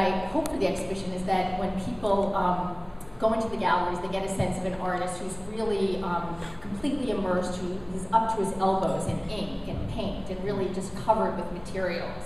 I hope for the exhibition is that when people um, go into the galleries, they get a sense of an artist who's really um, completely immersed, who is up to his elbows in ink and paint and really just covered with materials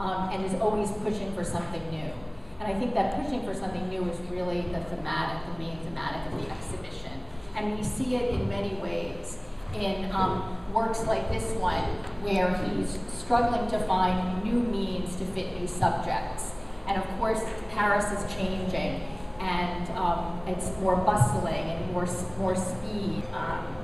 um, and is always pushing for something new. And I think that pushing for something new is really the thematic, the main thematic of the exhibition. And we see it in many ways in um, works like this one, where he's struggling to find new means to fit new subjects. And of course, Paris is changing, and um, it's more bustling and more, more speed. Um,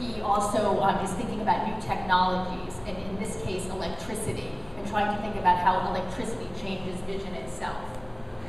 he also um, is thinking about new technologies, and in this case, electricity, and trying to think about how electricity changes vision itself.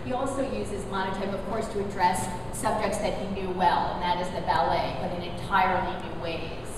He also uses monotype, of course, to address subjects that he knew well, and that is the ballet, but in entirely new ways.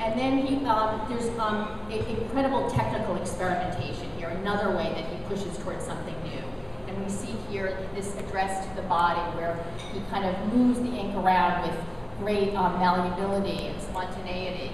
And then he, um, there's um, incredible technical experimentation here, another way that he pushes towards something new. And we see here this address to the body where he kind of moves the ink around with great um, malleability and spontaneity.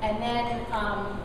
And then um,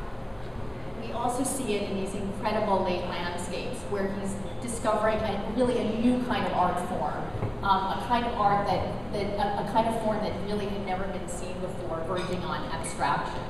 we also see it in these incredible late landscapes where he's discovering a, really a new kind of art form, um, a kind of art that, that a, a, kind of form that really had never been seen before, verging on abstraction.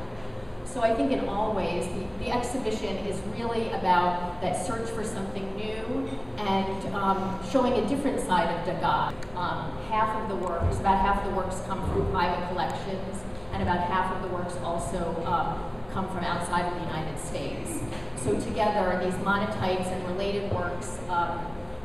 So I think in all ways, the, the exhibition is really about that search for something new and um, showing a different side of Degas. Um, half of the works, about half of the works come from private collections, and about half of the works also um, come from outside of the United States. So together, these monotypes and related works um,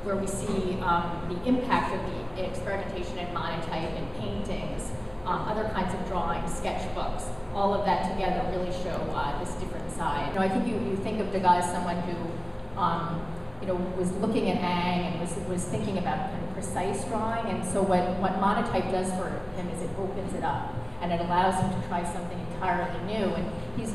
where we see um, the impact of the experimentation in monotype in paintings, um, other kinds of drawings, sketchbooks, all of that together really show uh, this different side. You know, I think you, you think of Degas as someone who um, you know, was looking at Ingres and was, was thinking about kind of precise drawing, and so what, what monotype does for him is it opens it up and it allows him to try something entirely new. And he's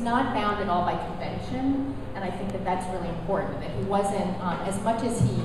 not bound at all by convention, and I think that that's really important, that he wasn't, um, as much as he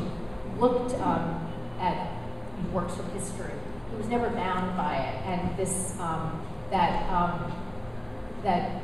looked um, at works from history, he was never bound by it. And this, um, that, um, that,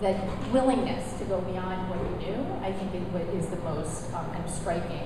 that willingness to go beyond what he knew, I think is the most um, striking.